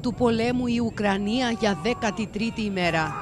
του πολέμου η Ουκρανία για 13η ημέρα.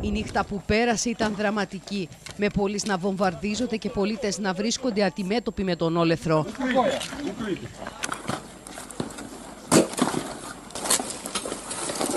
Η νύχτα που πέρασε ήταν δραματική, με πόλεις να βομβαρδίζονται και πολίτες να βρίσκονται αντιμέτωποι με τον όλεθρο.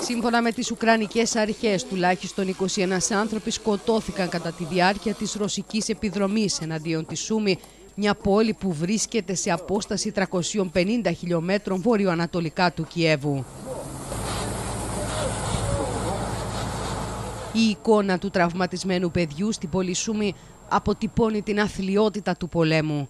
Σύμφωνα με τις Ουκρανικές αρχές, τουλάχιστον 21 άνθρωποι σκοτώθηκαν κατά τη διάρκεια της ρωσικής επιδρομής εναντίον της Σούμη, μια πόλη που βρίσκεται σε απόσταση 350 χιλιόμετρων βόρειο-ανατολικά του Κιέβου. Η εικόνα του τραυματισμένου παιδιού στην πόλη Σούμη αποτυπώνει την αθλειότητα του πολέμου.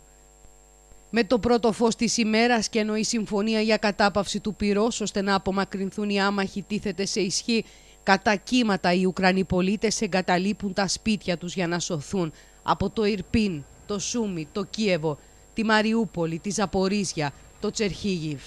Με το πρώτο φως της ημέρας και ενώ η συμφωνία για κατάπαυση του πυρός ώστε να απομακρυνθούν οι άμαχοι τίθεται σε ισχύ, κατά κύματα οι Ουκρανοί πολίτες εγκαταλείπουν τα σπίτια τους για να σωθούν από το Ιρπίν, το Σούμι, το Κίεβο, τη Μαριούπολη, τη Ζαπορίζια, το Τσερχίγιβ.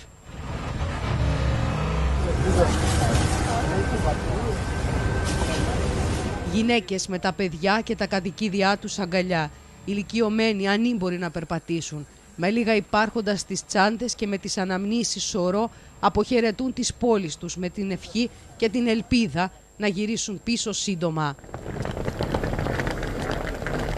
Γυναίκες με τα παιδιά και τα κατοικίδια τους αγκαλιά, ηλικιωμένοι ανήμποροι να περπατήσουν, με λίγα υπάρχοντα στις τσάντες και με τις αναμνήσεις σωρό αποχαιρετούν τις πόλεις τους με την ευχή και την ελπίδα να γυρίσουν πίσω σύντομα.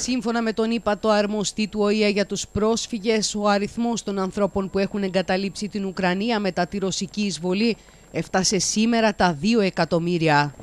Σύμφωνα με τον ύπατο αρμοστή του ΟΗΕ για τους πρόσφυγες, ο αριθμός των ανθρώπων που έχουν εγκαταλείψει την Ουκρανία μετά τη ρωσική εισβολή έφτασε σήμερα τα 2 εκατομμύρια.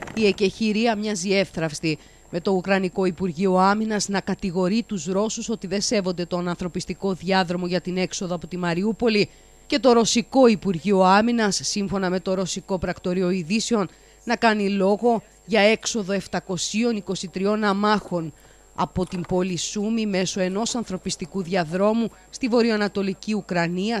Η εκεχηρία μοιάζει εύθραυστη με το Ουκρανικό Υπουργείο Άμυνας να κατηγορεί τους Ρώσους ότι δεν σέβονται τον ανθρωπιστικό διάδρομο για την έξοδο από τη Μαριούπολη και το Ρωσικό Υπουργείο Άμυνας, σύμφωνα με το Ρωσικό Πρακτορείο Ειδήσεων, να κάνει λόγο για έξοδο 723 αμάχων από την πόλη Σούμη μέσω ενός ανθρωπιστικού διαδρόμου στη βορειοανατολική Ουκρανία,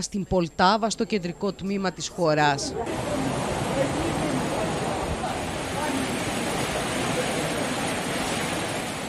στην Πολτάβα, στο κεντρικό τμήμα της χώρας.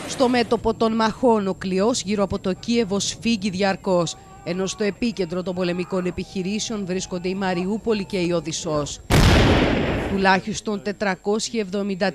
Στο μέτωπο των μαχών ο κλειός γύρω από το Κίεβο σφίγγει διαρκώς, ενώ στο επίκεντρο των πολεμικών επιχειρήσεων βρίσκονται η Μαριούπολη και η Οδυσσός. Τουλάχιστον 474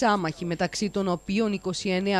άμαχοι, μεταξύ των οποίων 29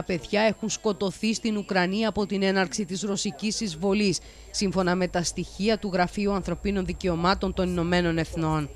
παιδιά έχουν σκοτωθεί στην Ουκρανία από την έναρξη της ρωσικής εισβολής, σύμφωνα με τα στοιχεία του Γραφείου Ανθρωπίνων Δικαιωμάτων των Ηνωμένων Εθνών.